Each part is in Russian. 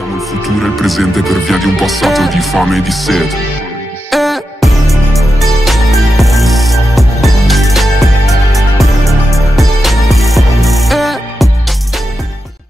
Siamo il futuro e il presente per via di un passato di fame e di sete.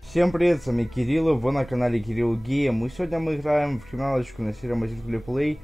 Всем привет, с вами Кирилл, вы на канале Кирилл Гея. Мы сегодня мы играем в криминалочку на серии Mozilla Play.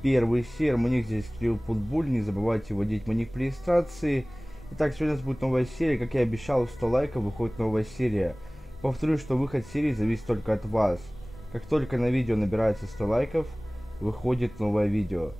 Первый серия, моник здесь Кирилл Путбуль, не забывайте вводить моник при регистрации. Итак, сегодня у нас будет новая серия, как я обещал, 100 лайков выходит новая серия. Повторюсь, что выход серии зависит только от вас. Как только на видео набирается 100 лайков, выходит новое видео.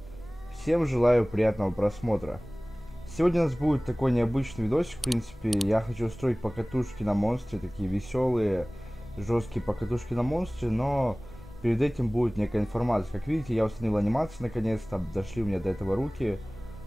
Всем желаю приятного просмотра. Сегодня у нас будет такой необычный видосик, в принципе. Я хочу устроить покатушки на монстре, такие веселые, жесткие покатушки на монстре, но перед этим будет некая информация. Как видите, я установил анимацию наконец-то, дошли у меня до этого руки.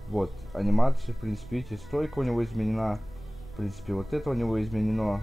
Вот, анимация, в принципе, видите, стойка у него изменена. В принципе, вот это у него изменено.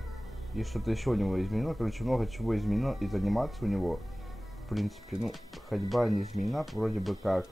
И что-то еще у него изменено. Короче, много чего изменено из анимации у него. В принципе, ну, ходьба не изменена, вроде бы как.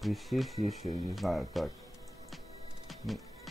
Присесть, если, не знаю, так.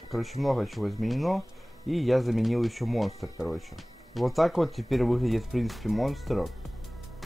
Короче, много чего изменено. И я заменил еще монстр, короче. Вот так вот теперь выглядит, в принципе, монстр.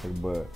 Как бы...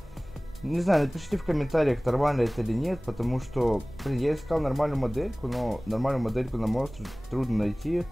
Не знаю, напишите в комментариях, нормально это или нет, потому что, блин, я искал нормальную модельку, но нормальную модельку на монстр трудно найти.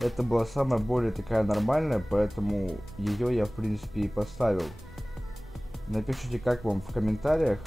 Это была самая более такая нормальная, поэтому ее я, в принципе, и поставил. Напишите, как вам в комментариях.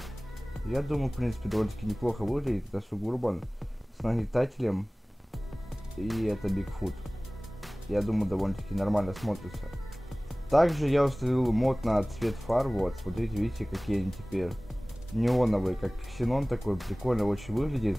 Я думаю, в принципе, довольно-таки неплохо выглядит. Это Сугурбан с нагнетателем и это Бигфут. Я думаю, довольно-таки нормально смотрится. Также я установил мод на цвет фар, вот, смотрите, видите, какие они теперь неоновые, как ксенон такой, прикольно очень выглядит.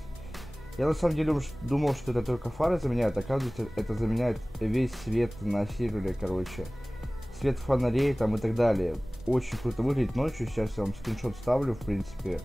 Я на самом деле думал, что это только фары заменяют, оказывается, это заменяет весь свет на сервере, короче. Свет фонарей там и так далее. Очень круто выглядит ночью, сейчас я вам скриншот ставлю, в принципе.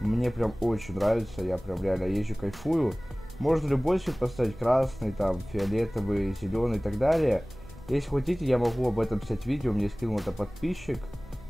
Мне прям очень нравится, я прям реально езжу, кайфую. Можно любой цвет поставить, красный, там, фиолетовый, зеленый и так далее. Если хотите, я могу об этом снять видео, мне скинул это подписчик.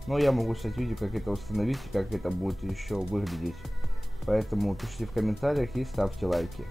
Но я могу снять видео, как это установить и как это будет еще выглядеть. Поэтому пишите в комментариях и ставьте лайки.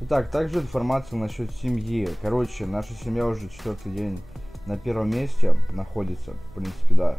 Итак, также информация насчет семьи. Короче, наша семья уже четвертый день на первом месте находится. В принципе, да.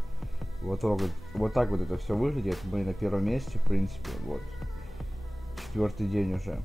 Вот, вот, вот так вот это все выглядит. Мы на первом месте, в принципе, вот. Четвертый день уже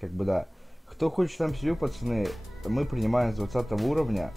как бы да. Кто хочет нам семью, пацаны, мы принимаем с 20 уровня.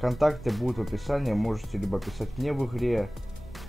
Контакты будут в описании, можете либо писать мне в игре,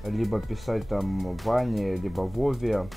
либо писать там Ване, либо Вове,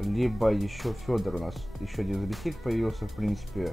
либо еще Федор у нас, еще один заместитель появился, в принципе.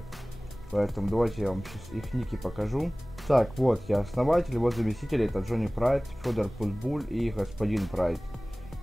Поэтому давайте я вам сейчас их ники покажу. Так, вот, я основатель, вот заместитель, это Джонни Прайд, Федор Путбуль и господин Прайд.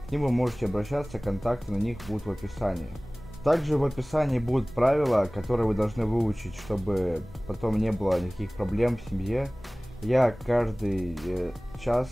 К ним вы можете обращаться, контакты на них будут в описании. Также в описании будут правила, которые вы должны выучить, чтобы потом не было никаких проблем в семье. Я каждый э, час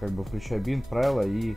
как бы включаю бин правила и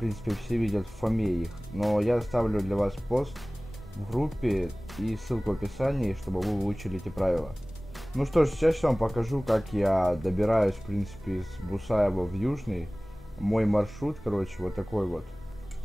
принципе все видят в фоме их. Но я оставлю для вас пост в группе и ссылку в описании, чтобы вы выучили эти правила. Ну что ж, сейчас я вам покажу, как я добираюсь, в принципе, из Бусаева в Южный. Мой маршрут, короче, вот такой вот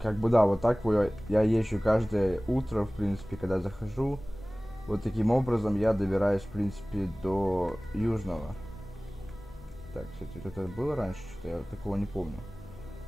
как бы да, вот так я езжу каждое утро, в принципе, когда захожу. Вот таким образом я добираюсь, в принципе, до Южного. Так, кстати, это было раньше, что я такого не помню.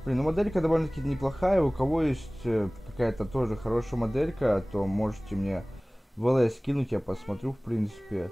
Блин, ну моделька довольно-таки неплохая. У кого есть э, какая-то тоже хорошая моделька, то можете мне в ЛС скинуть, я посмотрю, в принципе.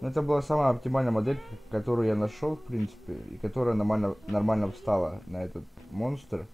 Но это была самая оптимальная модель, которую я нашел, в принципе, и которая нормально, нормально встала на этот монстр.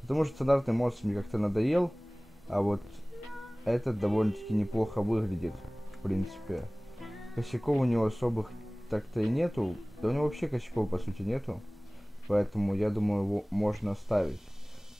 Потому что стандартный монстр мне как-то надоел, а вот этот довольно-таки неплохо выглядит, в принципе. Косяков у него особых так-то и нету. Да у него вообще косяков по сути нету. Поэтому я думаю его можно ставить.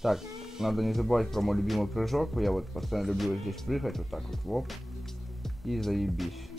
Так, надо не забывать про мой любимый прыжок. Я вот постоянно люблю здесь прыгать, вот так вот, воп. И заебись.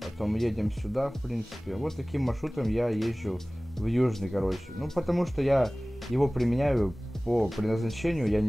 Потом едем сюда, в принципе. Вот таким маршрутом я езжу в Южный, короче. Ну, потому что я его применяю по предназначению. Я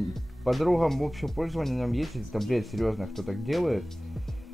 подругам общего пользования на нем ездить, это бред, серьезно, кто так делает.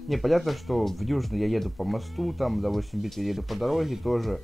Не, понятно, что в Южный я еду по мосту, там до 8 бит еду по дороге тоже.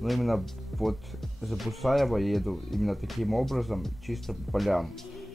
Но именно вот за Бусаева еду именно таким образом, чисто по полям.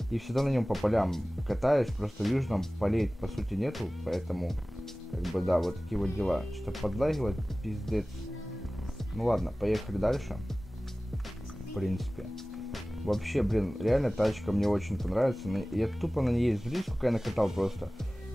И всегда на нем по полям катаюсь, просто в Южном полей по сути нету, поэтому, как бы, да, вот такие вот дела. Что-то подлагивает, пиздец. Ну ладно, поехали дальше. в принципе. Вообще, блин, реально тачка мне очень понравится. Я тупо на ней езжу, сколько я накатал просто.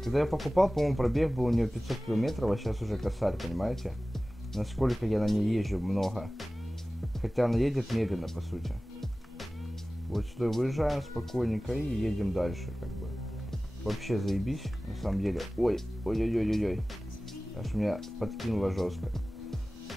Когда я покупал, по-моему, пробег был у нее 500 километров, а сейчас уже косарь, понимаете? Насколько я на ней езжу, много. Хотя она едет медленно, по сути. Вот сюда выезжаем спокойненько и едем дальше, как бы. Вообще заебись, на самом деле. Ой, ой-ой-ой-ой-ой. Аж меня подкинуло жестко.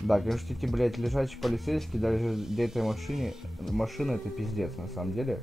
Да, конечно, эти, блядь, лежачие полицейские, даже для этой машины, машина это пиздец, на самом деле.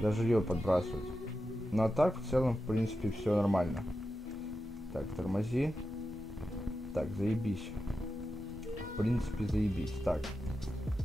Даже ее подбрасывать. Ну а так, в целом, в принципе, все нормально. Так, тормози. Так, заебись. В принципе, заебись. Так.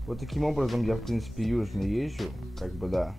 Вот таким образом я, в принципе, южно езжу. Как бы, да.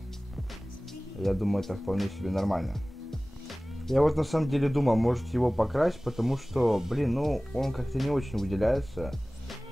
Я думаю, это вполне себе нормально. Я вот на самом деле думал, может его покрасить, потому что, блин, ну, он как-то не очень выделяется.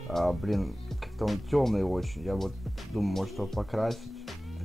А, блин, как-то он темный очень. Я вот думаю, может его покрасить.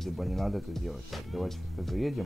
Либо не надо это делать. Так, давайте как-то заедем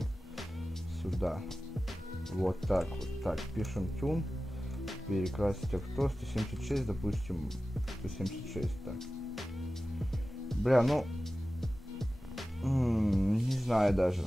сюда. Вот так, вот так. Пишем тюн. Перекрасить авто. 176, допустим, 176, так. Бля, ну... не знаю даже.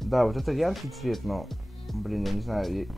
Да, вот это яркий цвет, но... Блин, я не знаю,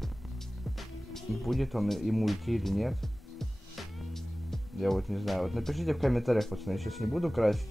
будет он ему идти или нет. Я вот не знаю. Вот напишите в комментариях, пацаны, я сейчас не буду красить.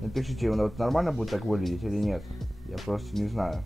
Напишите, он вот нормально будет так выглядеть или нет. Я просто не знаю.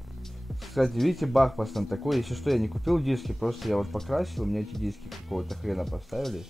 Кстати, видите, баг пацан такой. Если что, я не купил диски, просто я вот покрасил, у меня эти диски какого-то хрена поставились.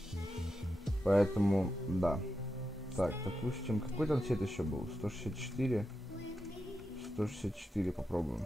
Поэтому, да. Так, допустим, какой там цвет еще был? 164. 164 попробуем.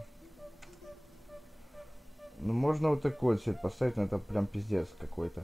Ну, можно вот такой цвет поставить, но это прям пиздец какой-то.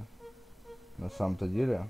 На самом-то деле.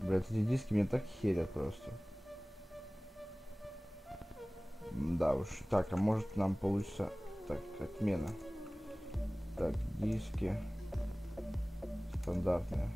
Блять, эти диски мне так херят просто. Да уж. Так, а может нам получится... Так, отмена. Так, диски. Стандартные.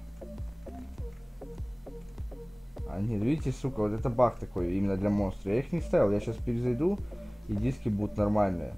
А нет, видите, сука, вот это баг такой именно для монстра. Я их не ставил, я сейчас перезайду, и диски будут нормальные.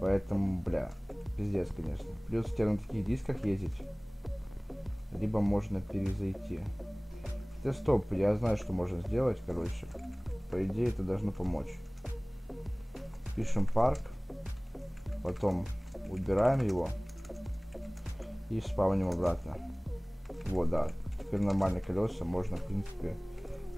Поэтому, бля, пиздец, конечно. Придется тебе на таких дисках ездить. Либо можно перезайти. Хотя стоп, я знаю, что можно сделать, короче. По идее, это должно помочь. Пишем парк. Потом убираем его. И спавним обратно. Вот, да. Теперь нормальные колеса. Можно, в принципе,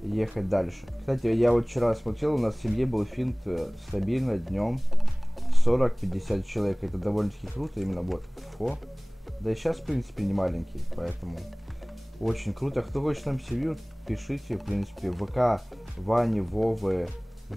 ехать дальше. Кстати, я вот вчера смотрел, у нас в семье был финт э, стабильно днем 40-50 человек. Это довольно-таки круто, именно вот. Фо. Да и сейчас, в принципе, не маленький, поэтому очень круто. Кто хочет нам семью, пишите, в принципе, ВК Вани, Вовы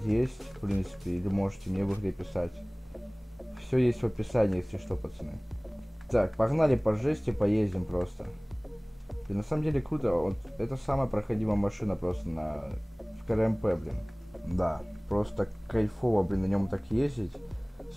есть, в принципе, или можете мне в игре писать. Все есть в описании, если что, пацаны. Так, погнали по жести, поездим просто. И на самом деле круто, вот это самая проходимая машина просто на в КРМП, блин. Да, просто кайфово, блин, на нем так ездить.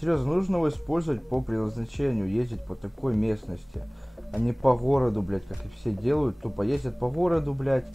Серьезно, нужно его использовать по предназначению, ездить по такой местности а не по городу, блядь, как и все делают, тупо ездят по городу, блядь,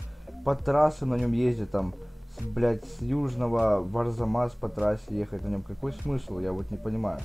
по трассе на нем ездят, там, блядь, с южного в Арзамас по трассе ехать на нем. Какой смысл, я вот не понимаю.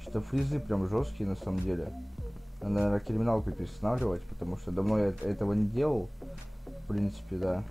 Что фризы прям жесткие на самом деле. Надо, наверное, криминалку перестанавливать, потому что давно я этого не делал. В принципе, да.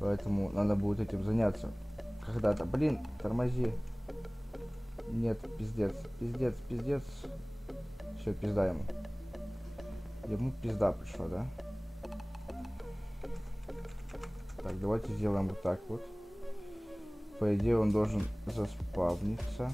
Поэтому надо будет этим заняться. Когда-то. Блин, тормози. Нет, пиздец. Пиздец, пиздец. Все, пизда ему. Ему пизда пришла, да? Так, давайте сделаем вот так вот. По идее он должен заспавниться.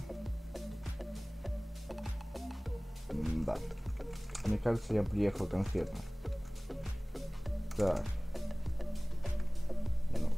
Да. Мне кажется, я приехал конкретно. Так. Ну,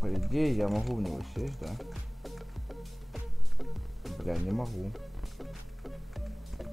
по идее, я могу в него сесть, да? Бля, не могу.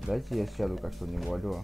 Дайте я сяду как-то в него, алло.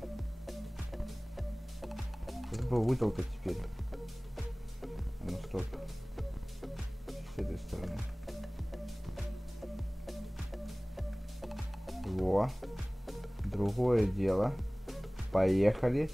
Как бы вытолкать теперь. Поехали.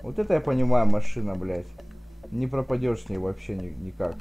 Вот это я понимаю машина, блядь. Не пропадешь с ней вообще ни никак.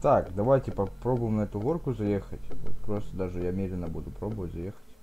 Так, давайте попробуем на эту горку заехать. Вот просто даже я медленно буду пробовать заехать.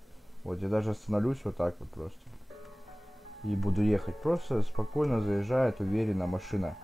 Вот я даже остановлюсь вот так вот просто и буду ехать. Просто спокойно заезжает уверенно машина.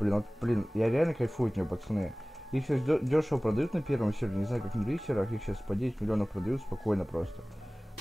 Блин, вот, блин, я реально кайфую от нее, пацаны. Их сейчас дешево продают на первом сервере, не знаю, как на серверах, их сейчас по 10 миллионов продают спокойно просто.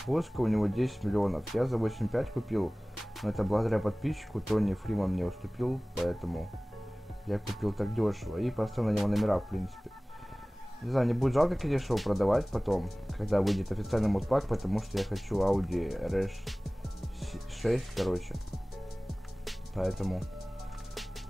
Воска у него 10 миллионов. Я за 8.5 купил, но это благодаря подписчику, Тони Фриман мне уступил, поэтому я купил так дешево. И поставил на него номера, в принципе. Не знаю, не будет жалко, конечно, его продавать потом, когда выйдет официальный модпак, потому что я хочу Audi RS6, короче. Поэтому...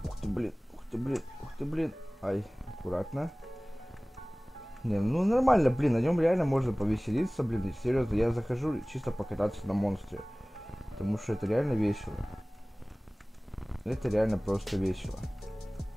Ух ты, блин, ух ты, блин, ух ты, блин. Ай, аккуратно. Не, ну нормально, блин, на нем реально можно повеселиться, блин, серьезно, я захожу чисто покататься на монстре. Потому что это реально весело. Это реально просто весело.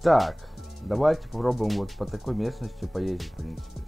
Так, давайте попробуем вот по такой местности поездить, в принципе.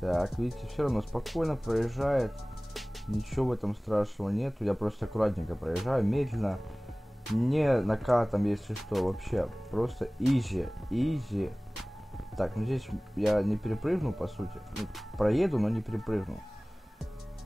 Так, видите, все равно спокойно проезжает. Ничего в этом страшного нету. Я просто аккуратненько проезжаю, медленно. Не накатом, если что, вообще. Просто изи, изи. Так, ну здесь я не перепрыгну, по сути. Ну, проеду, но не перепрыгну.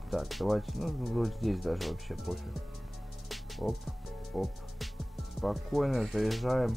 Так, давайте, ну, вот здесь даже вообще пофиг. Оп, оп. Спокойно заезжаем.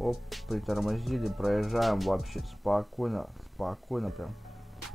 Оп, притормозили, проезжаем вообще спокойно, спокойно прям.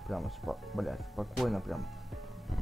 Прямо, спо... блядь, спокойно прям.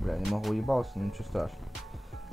Бля, не могу уебался, но ничего страшного.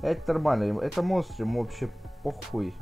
Это нормально, это монстр, ему вообще похуй.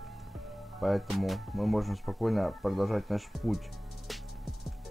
Поэтому мы можем спокойно продолжать наш путь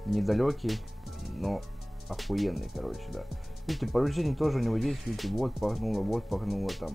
недалекий, но охуенный, короче, да. Видите, повреждений тоже у него есть, видите, вот погнуло, вот погнуло там.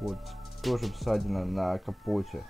Вот, тоже всадина на капоте.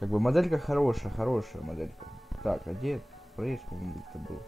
Как бы моделька хорошая, хорошая моделька. Так, а где проезд, по-моему, это был?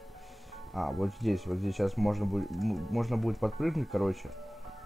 А, вот здесь, вот здесь сейчас можно будет, можно будет подпрыгнуть, короче.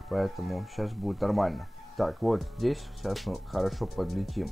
Поэтому сейчас будет нормально. Так, вот здесь сейчас мы хорошо подлетим.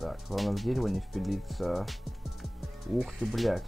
Так, главное в дерево не впилиться. Ух ты, блядь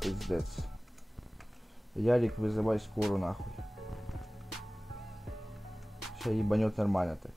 пиздец. Ярик, вызывай скорую нахуй. Сейчас ебанет нормально так.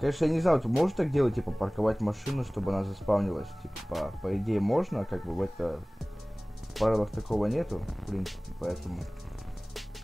Конечно, я не знаю, можешь так делать, типа, парковать машину, чтобы она заспавнилась? Типа, по, идее можно, как бы в это... Правилах такого нету, в принципе, поэтому...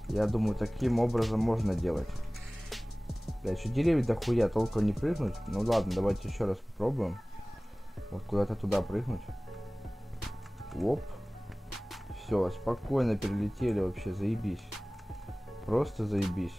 Я думаю, таким образом можно делать. Бля, еще деревья дохуя, толком не прыгнуть. Ну ладно, давайте еще раз попробуем. Вот куда-то туда прыгнуть. Оп. Все, спокойно перелетели вообще, заебись. Просто заебись.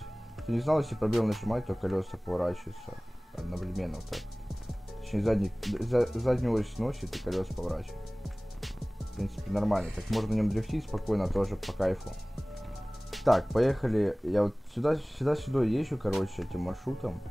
Ты не знал, если пробел нажимать, то колеса поворачиваются одновременно вот так. Точнее, задний, за, заднюю ось сносит и колеса поворачивают. В принципе, нормально. Так можно на нем дрифтить спокойно, тоже по кайфу. Так, поехали. Я вот сюда, сюда, сюда езжу, короче, этим маршрутом.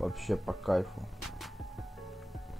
Вообще по кайфу.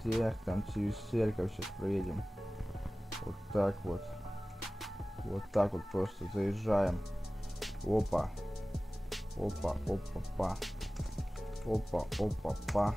Так, там через церковь сейчас проедем. Вот так вот. Вот так вот просто заезжаем. Опа. Опа, опа, па. Опа, опа, па.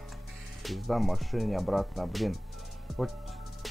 Пизда машине обратно, блин. Вот,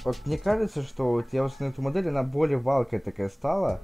вот мне кажется, что вот я вот на эту модель, она более валкая такая стала.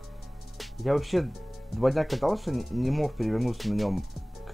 Я вообще два дня катался, не, не мог перевернуться на нем.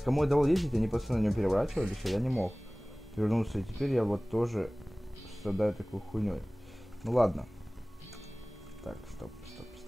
Кому я давал ездить, они постоянно на нем переворачивались, а я не мог перевернуться. И теперь я вот тоже страдаю такой хуйней. Ну ладно. Так, стоп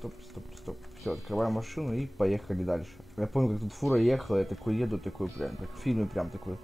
стоп, стоп, стоп. Все, открываем машину и поехали дальше. Я помню, как тут фура ехала, я такой еду, такой прям, как в фильме прям такой.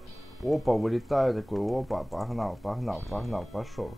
Опа, вылетаю, такой, опа, погнал, погнал, погнал, пошел.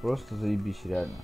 Просто заебись, реально.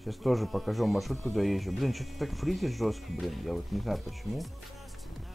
Сейчас тоже покажу маршрут, куда я езжу. Блин, что-то так фризит жестко, блин. Я вот не знаю почему.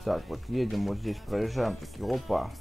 Так, вот едем, вот здесь проезжаем, такие, опа.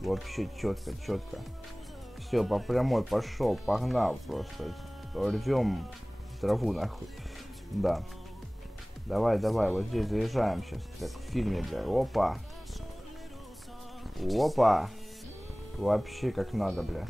Вообще четко, четко. Все, по прямой пошел, погнал просто. Рвем траву, нахуй. Да. Давай, давай, вот здесь заезжаем сейчас, как в фильме, бля. Опа. Опа. Вообще как надо, бля.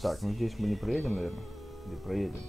Так, ну здесь мы не проедем, наверное. Или проедем.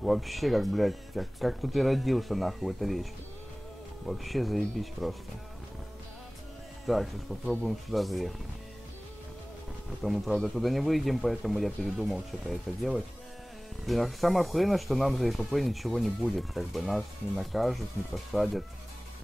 Вообще как, блядь, как, как тут и родился, нахуй, эта речка. Вообще заебись просто. Так, сейчас попробуем сюда заехать. Потом мы, правда, туда не выйдем, поэтому я передумал что-то это делать. Блин, а самое охуенное, что нам за ИПП ничего не будет, как бы нас не накажут, не посадят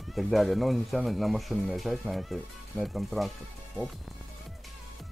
и так далее. Но нельзя на, на машину наезжать на, этой, на этом транспорте. Оп.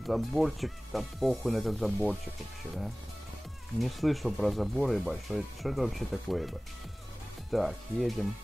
Заборчик, да похуй на этот заборчик вообще, да? Не слышал про заборы, ебать. Что, что это вообще такое, ебать? Так, едем.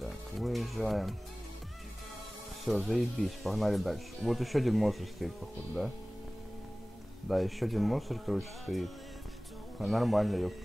Так, выезжаем. Все, заебись, погнали дальше. Вот еще один монстр стоит, походу, да? Да, еще один монстр, короче, стоит. А, нормально, ёпта.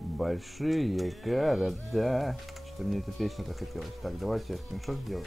Большие города. Что-то мне эта песня захотелось. Так, давайте я скриншот сделаю.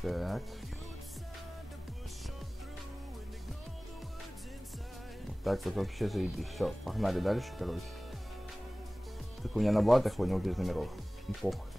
Так. Вот так вот вообще заебись. Все, погнали дальше, короче. Так у меня на блатах, у него без номеров. Похуй.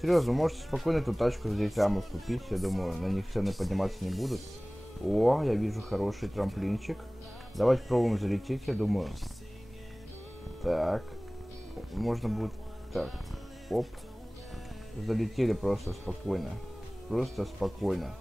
Серьезно, можете спокойно эту тачку 10 лямов купить. Я думаю, на них цены подниматься не будут. О, я вижу хороший трамплинчик. Давайте пробуем залететь, я думаю. Так. Можно будет... Так. Оп. Залетели просто спокойно. Просто спокойно.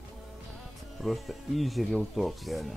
Просто real talk, реально.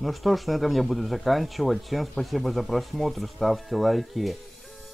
Ну что ж, на этом я буду заканчивать. Всем спасибо за просмотр, ставьте лайки,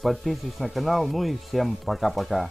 подписывайтесь на канал, ну и всем пока-пока.